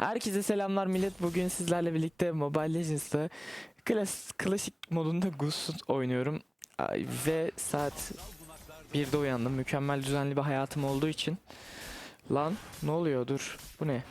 Herkese selamlar millet. Bugün sizlerle birlikte Mobile Legends'ta klas klasik modunda Gus oynuyorum. Ay, Ve saat 1'de uyandım. Mükemmel düzenli bir hayatım olduğu için. Lan ne oluyor? Dur. Bu ne?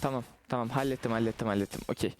Tamam. Tamam hallettim hallettim hallettim. Okey.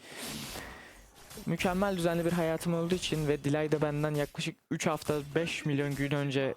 Mükemmel düzenli bir hayatım olduğu için ve Dilay da benden yaklaşık 3 hafta 5 milyon gün önce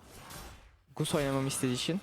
Gus oynamamı istediği için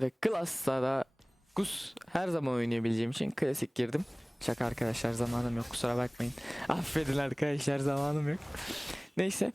ve Class'ta da Gus her zaman oynayabileceğim için klasik girdim. Şaka arkadaşlar zamanım yok kusura bakmayın. Affedin arkadaşlar zamanım yok. Neyse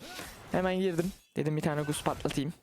hemen girdim. Dedim bir tane Gus patlatayım.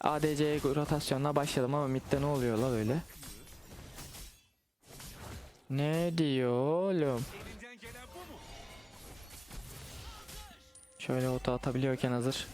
ADC rotasyonuna başladım ama midde ne oluyor la öyle? Ne diyor oğlum? Şöyle oto atabiliyorken hazır.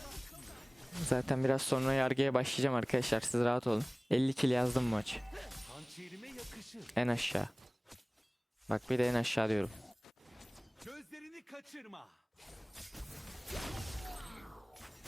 Zaten biraz sonra yargıya başlayacağım arkadaşlar siz rahat olun. 50 kill yazdım maç. En aşağı. Bak bir de en aşağı diyorum. Gözlerini kaçırma.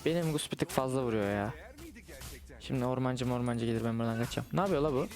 Benim Gus bir tık fazla vuruyor ya. Şimdi ormancı ormancı gelir ben buradan kaçacağım. Ne yapıyor la bu?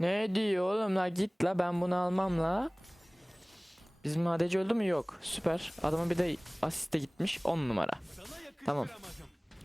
Ne diyor oğlum la git la ben bunu almam la. Bizim ADC öldü mü? Yok. Süper. Adamın bir de asiste gitmiş 10 numara. Tamam.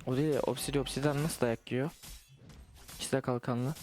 O değil ya Obsidian nasıl dayak yiyor? İkisi kalkanlı.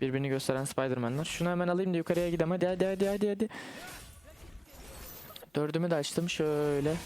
Birbirini gösteren Spiderman'lar. Şunu hemen alayım da yukarıya gideyim. Hadi hadi hadi hadi hadi. Dördümü de açtım şöyle.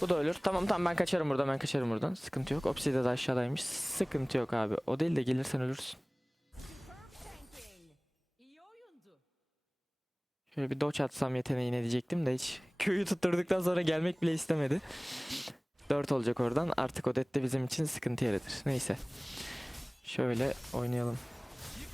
Bu da ölür. Tamam tamam ben kaçarım buradan ben kaçarım buradan. Sıkıntı yok. Obsidian de aşağıdaymış. Sıkıntı yok abi. O değil de gelirsen ölürsün. Şöyle bir doç atsam yeteneğine diyecektim de hiç. Köyü tutturduktan sonra gelmek bile istemedi. 4 olacak oradan. Artık Odette bizim için sıkıntı yaratır. Neyse. Şöyle oynayalım.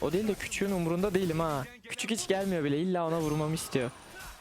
O değil de küçüğün umurunda değilim ha. Küçük hiç gelmiyor bile. İlla ona vurmamı istiyor.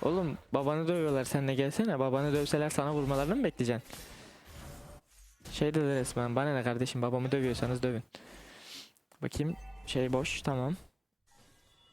Oğlum babanı dövüyorlar. Sen de gelsene. Babanı dövseler sana vurmalarını mı bekleyeceksin? Şey dedi resmen. Bana ne kardeşim babamı dövüyorsanız dövün. Bakayım. Şey boş. Tamam.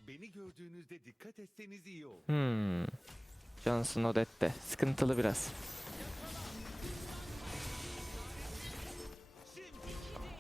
Beni gördüğünüzde dikkat etseniz iyi olur. Hmm. Johnson Odette. Sıkıntılı biraz.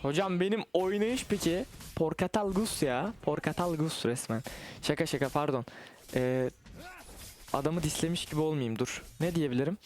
Hocam benim oynayış peki Porkatal Gus ya. Porkatal Gus resmen. Şaka şaka pardon. Ee, adamı dislemiş gibi olmayayım dur. Ne diyebilirim?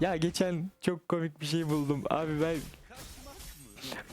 Ya geçen çok komik bir şey buldum. Abi ben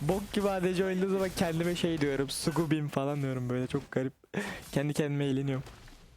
bok gibi ADC oynadığım zaman kendime şey diyorum. Sugubim falan diyorum böyle çok garip. Kendi kendime eğleniyorum.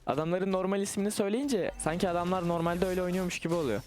Adamların normal ismini söyleyince sanki adamlar normalde öyle oynuyormuş gibi oluyor.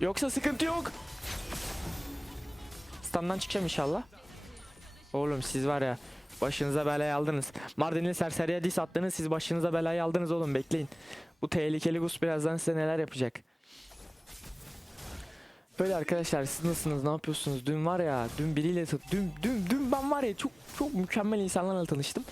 Yoksa sıkıntı yok. Standdan çıkacağım inşallah. Oğlum siz var ya başınıza belayı aldınız. Mardinli serseriye dis attınız siz başınıza belayı aldınız oğlum bekleyin. Bu tehlikeli Gus birazdan size neler yapacak. Böyle arkadaşlar siz nasılsınız ne yapıyorsunuz? Dün var ya dün biriyle dün dün dün ben var ya çok çok mükemmel insanlarla tanıştım.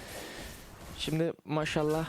Şimdi maşallah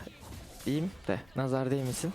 diyeyim de nazar değmesin.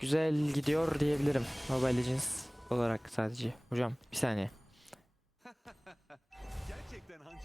Güzel gidiyor diyebilirim Mobile Legends olarak sadece. Hocam bir saniye.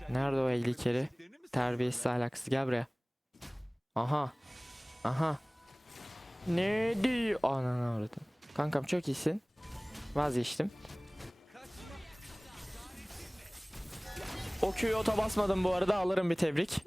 Nerede o mi Terbiyesiz ahlaksız gel buraya. Aha. Aha. Ne diyor? Ananı avradım. Kankam çok iyisin. Vazgeçtim. O Q'yu ota basmadım bu arada alırım bir tebrik.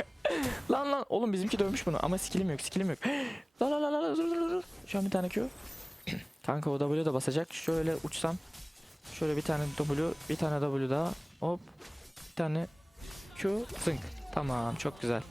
lan lan oğlum bizimki dövmüş bunu ama skillim yok skillim yok. lan lan lan lan dur dur dur. Şu an bir tane Q. Kanka o W da basacak. Şöyle uçsam. Şöyle bir tane W, bir tane W daha. Hop. Bir tane Q zınk. Tamam çok güzel.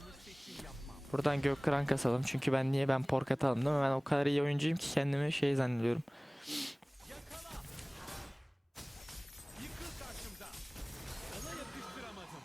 Buradan gök kıran kasalım. Çünkü ben niye ben porkat aldım değil mi? Ben o kadar iyi oyuncuyum ki kendimi şey zannediyorum.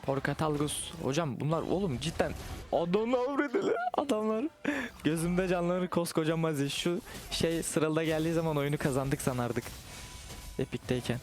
Yakıştıramadım. Porkatal Gus. Hocam bunlar oğlum cidden adamı avredili adamlar. Gözümde canlanır koskoca mazi. Şu şey sıralda geldiği zaman oyunu kazandık sanardık. Epic'teyken.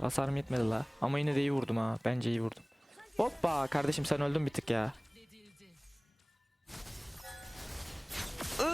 Hasarım yetmedi la. Ama yine de iyi vurdum ha. Bence iyi vurdum. Hoppa kardeşim sen öldün bir tık ya.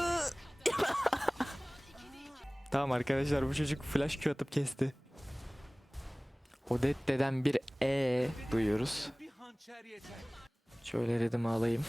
Tamam arkadaşlar bu çocuk flash Q atıp kesti. Odette'den bir E duyuyoruz. Şöyle redimi alayım.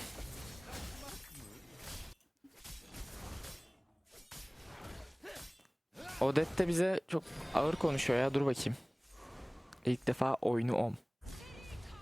Odette de bize çok ağır konuşuyor ya. Dur bakayım. İlk defa oyunu om.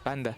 Ben de.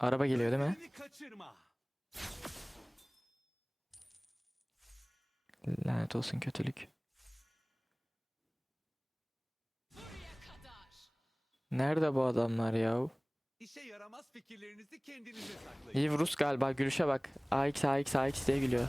Araba geliyor değil mi? Lanet olsun kötülük. Nerede bu adamlar ya? İşe yaramaz fikirlerinizi kendinize saklayın. Yiv Rus galiba gülüşe bak. AX AX AX diye gülüyor.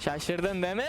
Şaşırdın değil mi?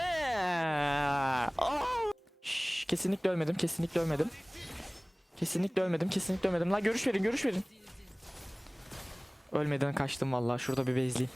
Oh! Şşş, kesinlikle ölmedim, kesinlikle ölmedim. Kesinlikle ölmedim, kesinlikle ölmedim. La görüş verin, görüş verin. Ölmeden kaçtım vallahi. Şurada bir bezleyeyim.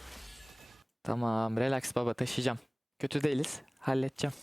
Tamam, relax baba taşıyacağım. Kötü değiliz. Halledeceğim.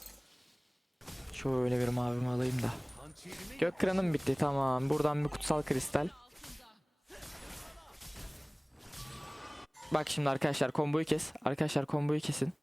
Şöyle bir mavimi alayım da. Gök kranım bitti. Tamam. Buradan bir kutsal kristal. Bak şimdi arkadaşlar komboyu kes. Arkadaşlar komboyu kesin.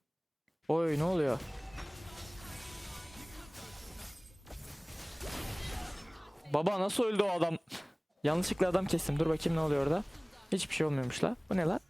Oy ne oluyor? Baba nasıl öldü o adam? Yanlışlıkla adam kestim. Dur bakayım ne oluyor orada. Hiçbir şey olmuyormuş la. Bu ne la?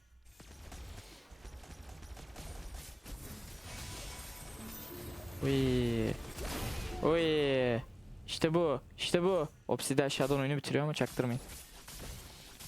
İşte bu. Obsidian aşağıdan oyunu bitiriyor ama çaktırmayın.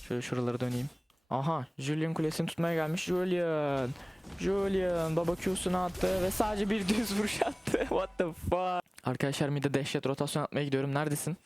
Şöyle şuraları döneyim. Aha. Julian kulesini tutmaya gelmiş. Julian. Julian. Baba Q'sunu attı ve sadece bir düz vuruş attı. What the fuck. Arkadaşlar midde dehşet rotasyon atmaya gidiyorum. Neredesin?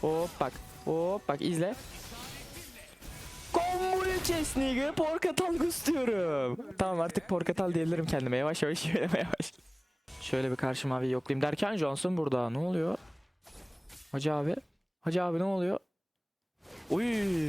Hop bak. Hop bak izle. Komboyu kes nigga. Porkatal gustuyorum. Tamam artık porkatal diyebilirim kendime. Yavaş yavaş yemeye yavaş. Şöyle bir karşı mavi yoklayayım derken Johnson burada. Ne oluyor? Hacı abi. Hacı abi ne oluyor? Uy.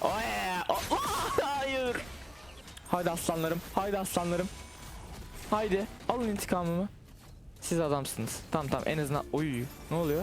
Oy. Aa, Hayır. Haydi aslanlarım. Haydi aslanlarım. Haydi. Alın intikamımı. Siz adamsınız. Tamam tamam en azından. Uy. Ne oluyor?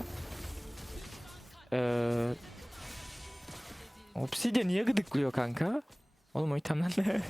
Eee... Obsidian niye gıdıklıyor kanka? Oğlum o itemler ne?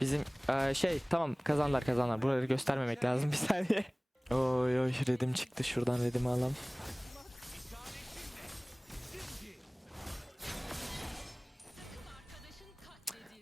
Bizim eee, şey tamam kazanlar kazanlar. Buraları göstermemek lazım bir saniye. Oy oy redim çıktı şuradan redimi alalım.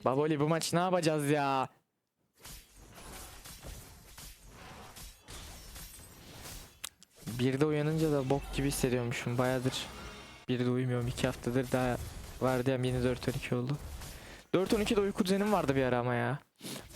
Baboli bu maç ne yapacağız ya? Bir de uyanınca da bok gibi hissediyormuşum bayağıdır. Bir de uyumuyorum iki haftadır daha vardı ya yeni 4-12 oldu. 4-12'de uyku düzenim vardı bir ara ama ya.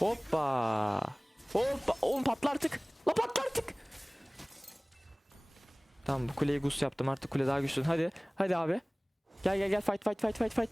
Hoppa. Hoppa. Oğlum patla artık. La patla artık. Tamam bu kuleyi gus yaptım artık kule daha güçlü. Hadi. Hadi abi. Gel gel gel fight fight fight fight fight.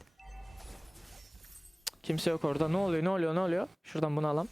Kimse yok orada. Ne oluyor ne oluyor ne oluyor? Şuradan bunu alalım.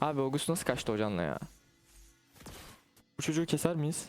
Abi o gus nasıl kaçtı hocanla ya? Bu çocuğu keser miyiz?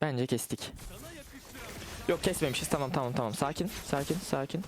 Bence kestik. Yok kesmemişiz. Tamam tamam tamam. Sakin sakin sakin.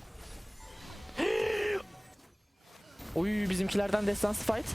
Oy bizimkilerden destansı fight.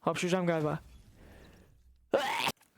Hapşuracağım galiba.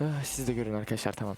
Ah, Siz de görün arkadaşlar tamam.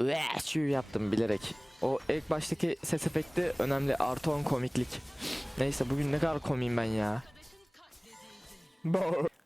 Şu yaptım bilerek. O ilk baştaki ses efekti önemli. Artı 10 komiklik. Neyse bugün ne kadar komiyim ben ya.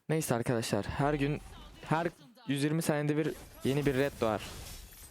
Neyse arkadaşlar her gün her 120 saniyede bir yeni bir red doğar.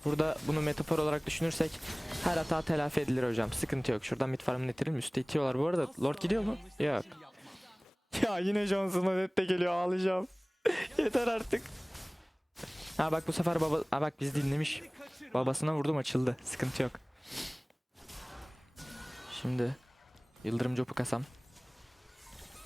Burada bunu metafor olarak düşünürsek her hata telafi edilir hocam. Sıkıntı yok. Şuradan mid farmını itirelim. Üste itiyorlar bu arada. Lord gidiyor mu? Yok. Ya yine Johnson'a red de geliyor ağlayacağım. Yeter artık. Ha bak bu sefer baba ha bak biz dinlemiş. Babasına vurdum açıldı. Sıkıntı yok. Şimdi Yıldırım copu kasam.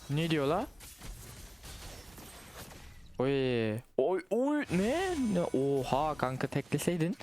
Ne diyor la? Oy. Oy oy ne? ne? Oha kanka tekleseydin.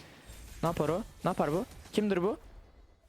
Ne yapar o? Ne yapar bu? Kimdir bu?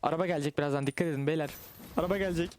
Araba gelecek birazdan dikkat edin beyler. Araba gelecek.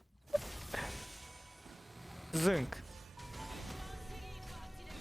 Zınk.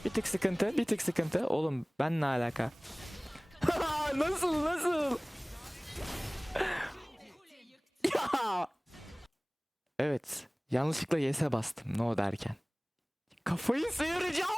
Bir tık sıkıntı, bir tık sıkıntı. Oğlum ben ne alaka? nasıl nasıl? ya. Evet. Yanlışlıkla yes'e bastım no derken. Kafayı sıyıracağım.